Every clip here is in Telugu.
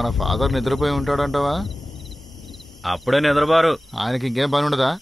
మన ఫాదర్ నిద్రపోయి ఉంటాడంటావా? అప్పుడే నిద్రబారు. ఆయనకి ఇంకేం పని ఉండదా?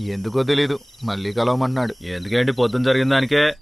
ఎందుకో తెలీదు. మళ్ళీ కలవమంటున్నాడు. ఎందుకేంటి పొద్దున జరిగిన దానికే?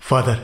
ఫాదర్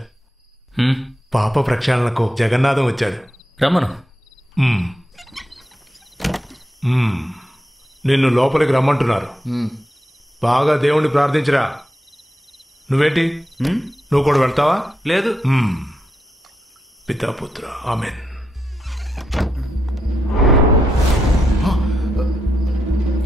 హ్మ్, పాప ప్రక్షాళనకు జగన్నాథం వచ్చాడు. రమ్మను. మ్మ్. మ్మ్. నిన్ను లోపలికి రమ్మంటున్నారు. బాగా దేవుణ్ణి ప్రార్థించరా. నువ్వేంటి? నువ్వు కూడా వెళ్తావా? లేదు. పితాపుత్ర. ఆమెన్.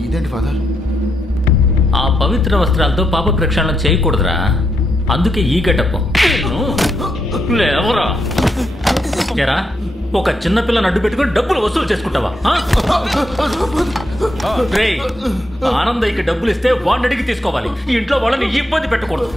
ఇదేంటి ఫాదర్? ఆ పవిత్ర వస్త్రాలతో పాప ప్రక్షాళన చేయకూడదురా. అందుకే ఈ గెటప్. లేవరా. ఎరా ఒక చిన్నపిల్లని అడ్డు పెట్టుకుని డబ్బులు వసూలు చేసుకుంటావా రే ఆనందయ్యకి డబ్బులు ఇస్తే వాడిని అడిగి తీసుకోవాలి. ఇంట్లో వాళ్ళని ఇబ్బంది పెట్టకూడదు.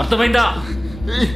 అర్థమైందా?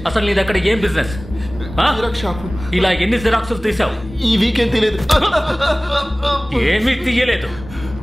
అసలు నీది అక్కడ ఏం బిజినెస్? జిరాక్స్ ఇలా ఎన్ని జిరాక్సులు తీసావు? ఈ వీకెండ్ తెలియదు ఏమీ తీయలేదు.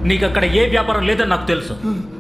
నీకు అక్కడ ఏ వ్యాపారం లేదని నాకు తెలుసు.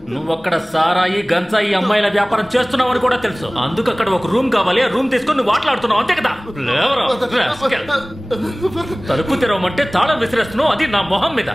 నువ్వు అక్కడ సారాయి గంజాయి అమ్మాయిల వ్యాపారం చేస్తున్నావు అని కూడా తెలుసు. అందుకు అక్కడ ఒక రూమ్ కావాలి. ఆ రూమ్ తీసుకొని నువ్వు మాట్లాడుతున్నావు అంతే కదా. తలుపు తెరవమంటే తాళం విసిరేస్తున్నావు. అది నా మొహం మీద?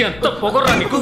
ఎంత పొగరా నీకు?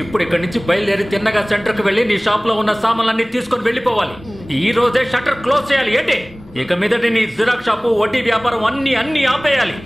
ఇప్పుడు ఇక్కడి నుంచి బయలుదేరి తిన్నగా సెంటర్కి వెళ్ళి నీ షాప్లో ఉన్న సామాన్లన్నీ తీసుకొని వెళ్ళిపోవాలి. ఈ రోజే షట్టర్ క్లోజ్ చేయాలి ఏంటి? ఇక మీదటి నీ జిరాక్ షాపు వడ్డీ వ్యాపారం అన్ని అన్ని ఆపేయాలి.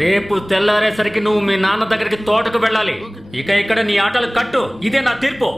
రేపు తెల్లారేసరికి నువ్వు మీ నాన్న దగ్గరికి తోటకు వెళ్ళాలి. ఇక ఇక్కడ నీ ఆటలు కట్టు. ఇదే నా తీర్పు.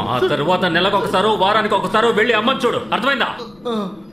ఆ తరువాత నెలకు ఒకసారో వారానికి ఒకసారో వెళ్ళి అమ్మని చూడు. అర్థమైందా?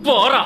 పోరా.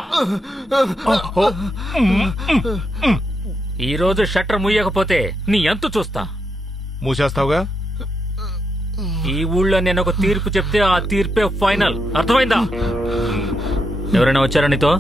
ఈ రోజు షట్టర్ ముయ్యకపోతే నీ ఎంత చూస్తా. మూసేస్తావుగా? ఈ ఊళ్ళో నేను ఒక తీర్పు చెప్తే ఆ తీర్పే ఫైనల్. అర్థమైందా? ఎవరైనా వచ్చారా నీతో?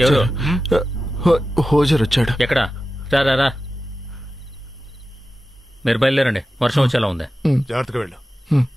ఎవరు? హోజర్ వచ్చాడు. ఎక్కడ? రా రా రా. మీరు బయలుదేరండి. వర్షం వచ్చేలా ఉంది. జాగ్రత్తగా వెళ్ళు.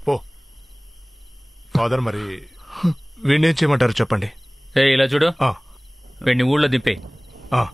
పో. ఫాదర్ మరి వీణేం చేయమంటారు చెప్పండి. ఏ ఇలా చూడు. వీడిని ఊళ్ళో దింపే. ఆ.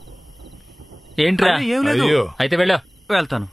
ఏంట్రా? ఏం లేదు. అయ్యో అయితే వెళ్ళా. వెళ్తాను.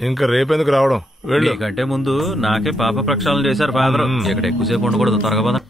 ఇంకా రేపెందుకు రావడం? వెళ్ళు. మీకంటే ముందు నాకే పాప ప్రక్షాళన చేశారు ఫాదర్. ఇక్కడ ఎక్కువసేపు ఉండకూడదు త్వరగా పద.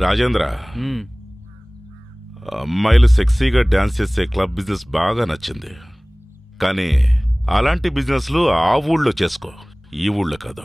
రాజేంద్ర. మ్మ్. అమ్మాయిలు సెక్సీగా డాన్స్ చేసే క్లబ్ బిజినెస్ బాగా నచ్చింది. కానీ అలాంటి బిజినెస్లు ఆ ఊళ్ళో చేసుకో. ఈ ఊళ్ళో కాదు.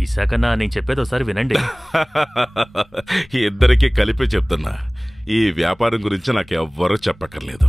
ఇసాకన్నా నేను చెప్పేది ఒకసారి వినండి. ఇద్దరికీ కలిపి చెప్తున్నా. ఈ వ్యాపారం గురించి నాకు ఎవ్వరూ చెప్పక్కర్లేదు.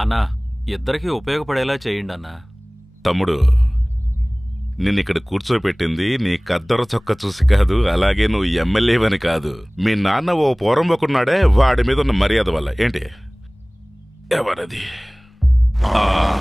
అన్నా ఇద్దరికి ఉపయోగపడేలా చేయండి అన్నా. తమ్ముడు నిన్ను ఇక్కడ కూర్చోపెట్టింది నీ కద్దర చొక్క చూసి కాదు అలాగే నువ్వు ఎమ్మెల్యేవని కాదు. మీ నాన్న ఓ పోరంబోకున్నాడే వాడి మీద ఉన్న మర్యాద వల్ల. ఏంటి? ఎవరది? ఆ,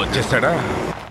వచ్చేసాడా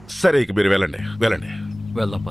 సరే ఇక మీరు వెళ్ళండి వెళ్ళండి. వెళ్దాం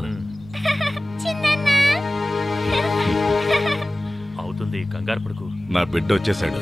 అవుతుంది కంగారు పడుకు. నా బిడ్డ వచ్చేసాడు.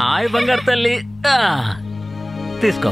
హాయ్ బంగారు తల్లి. ఆ, తీసుకో.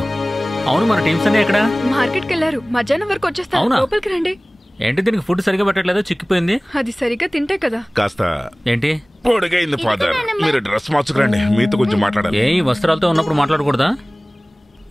అవును మన టీమ్స్ అన్ని ఎక్కడ? మార్కెట్కి వెళ్ళారు మధ్యాహ్నం వరకు వచ్చేస్తారు. అవునా? లోపలికి రండి. ఏంటి దీనికి ఫుడ్ సరిగా పెట్టట్లేదో? చిక్కిపోయింది. అది సరిగ్గా తింటే కదా. కాస్త ఏంటి? పొడిగైంది ఫాదర్. మీరు డ్రెస్ మార్చుకురండి. మీతో కొంచెం మాట్లాడాలి. ఏ ఈ వస్త్రాలతో ఉన్నప్పుడు మాట్లాడకూడదా?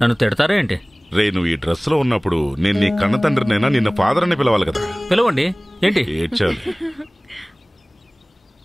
నన్ను తిడతారా ఏంటి? రే నువ్వు ఈ డ్రెస్లో ఉన్నప్పుడు నేను నీ కన్న తండ్రినైనా నిన్న ఫాదర్ అని పిలవాలి కదా. పిలవండి. ఏంటి? ఏడ్చాలి.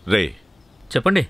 రే చెప్పండి.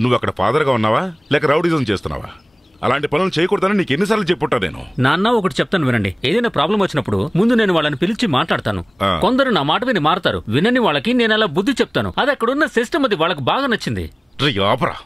నువ్వు అక్కడ ఫాదర్గా ఉన్నావా? లేక రౌడిజం చేస్తున్నావా? అలాంటి పనులు చేయకూడదని నీకు ఎన్నిసార్లు చెప్పుంటా నేను. నాన్న ఒకటి చెప్తాను వినండి. ఏదైనా ప్రాబ్లం వచ్చినప్పుడు ముందు నేను వాళ్ళని పిలిచి మాట్లాడతాను. ఆ. కొందరు నా మాట విని మారతారు. వినని వాళ్ళకి నేను అలా బుద్ధి చెప్తాను. అది అక్కడున్న సిస్టమ్ అది వాళ్ళకి బాగా నచ్చింది. రే ఆపరా.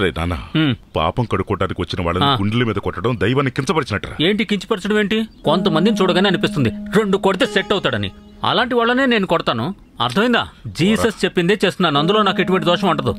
రే నాన్న. పాపం కడుక్కోవడానికి వచ్చిన వాళ్ళని. గుండెల మీద కొట్టడం దైవాన్ని కించపరిచినట్రా. ఏంటి కించపరచడం ఏంటి? కొంతమందిని చూడగానే అనిపిస్తుంది. రెండు కొడితే సెట్ అవుతాడని. అలాంటి వాళ్ళనే నేను కొడతాను. అర్థమైందా? జీసస్ చెప్పిందే చేస్తున్నాను. అందులో నాకు ఎటువంటి దోషం ఉండదు.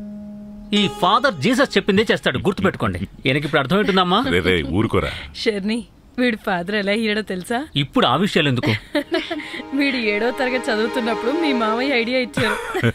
ఈ ఫాదర్ జీసస్ చెప్పిందే చేస్తాడు. గుర్తుపెట్టుకోండి. ఈయనకి ఇప్పుడు అర్థమవుతుందమ్మా రే రే ఊరుకోరా. షర్ని వీడి ఫాదర్ ఎలా అయ్యాడో తెలుసా? ఇప్పుడు ఆ విషయాలు ఎందుకు? వీడు ఏడో తరగతి చదువుతున్నప్పుడు మీ మామయ్య ఐడియా ఇచ్చారు.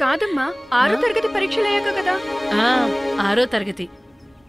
కాదమ్మా ఆరో తరగతి పరీక్షలు అయ్యాక కదా? ఆ, ఆరో తరగతి.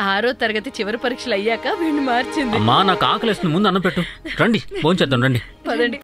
ఆరో తరగతి చివరి పరీక్షలు అయ్యాక వీడిని మార్చింది. అమ్మా నాకు ఆకలిస్తుంది. ముందు అన్నం పెట్టు. రండి భోంచేద్దాం రండి. పదండి.